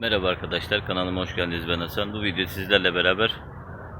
Merhaba arkadaşlar kanalıma hoş geldiniz ben Hasan. Bu video sizlerle beraber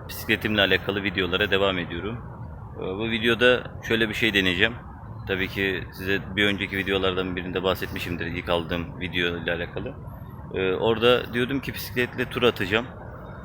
bisikletimle alakalı videolara devam ediyorum. Ee, Bu videoda şöyle bir şey deneyeceğim. Tabii ki size bir önceki videolardan birinde bahsetmişimdir ilk aldığım video ile alakalı. Ee, Orada diyordum ki bisikletle tur atacağım.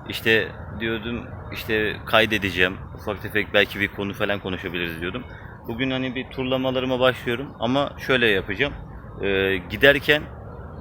İşte diyordum işte kaydedeceğim. Ufak tefek belki bir konu falan konuşabiliriz diyordum. Bugün hani bir turlamalarıma başlıyorum ama şöyle yapacağım. Ee, giderken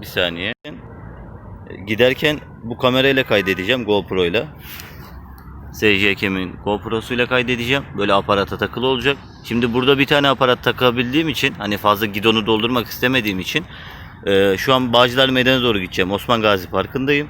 bir saniye. Giderken bu kamerayla kaydedeceğim GoPro ile. SJ Cam'in GoPro'suyla kaydedeceğim. Böyle aparata takılı olacak. Şimdi burada bir tane aparat takabildiğim için hani fazla gidonu doldurmak istemediğim için e, şu an Bağcılar Meydanı'na doğru gideceğim. Osman Gazi Parkı'ndayım.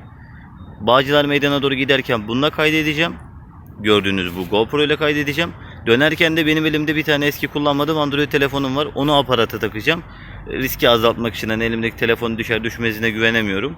Bağcılar Meydanı'na doğru giderken bununla kaydedeceğim. Gördüğünüz bu GoPro ile kaydedeceğim. Dönerken de benim elimde bir tane eski kullanmadığım Android telefonum var. Onu aparata takacağım. Riski azaltmak için hani elimdeki telefon düşer düşmezine güvenemiyorum.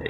E,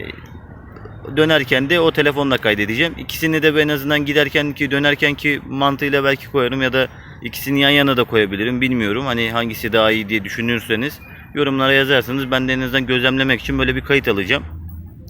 dönerken de o telefonla kaydedeceğim. İkisini de en azından giderken ki dönerken ki mantığıyla belki koyarım ya da ikisini yan yana da koyabilirim bilmiyorum. Hani hangisi daha iyi diye düşünürseniz yorumlara yazarsanız ben de en azından gözlemlemek için böyle bir kayıt alacağım.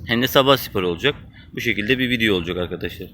Hem de sabah spor olacak. Bu şekilde bir video olacak arkadaşlar.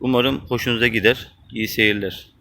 Umarım hoşunuza gider. İyi seyirler.